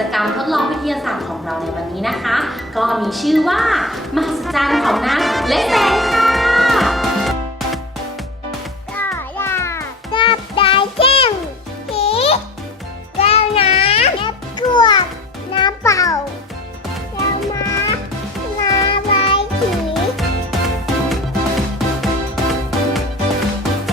จกรรมทดลองวิทยาศาสตร์ของเราในวันนี้นะคะ ก็มีชื่อว่าม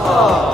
เ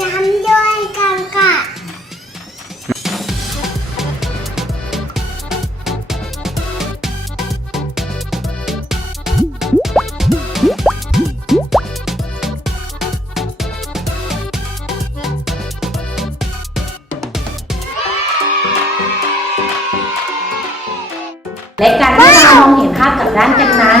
และการที่เรามองเห็นภาพกับด้านกันนั้น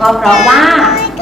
ก็เพราะว่า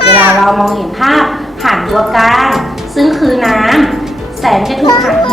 เวลาเรามองเห็นภาพผ่านตัวกลางซึ่งคือน้ำแสงจะถูกหักเห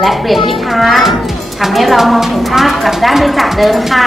และเปลี่ยนทิศทางทำให้เรามองเห็นภาพกลับด้านไปจากเดิมค่ะ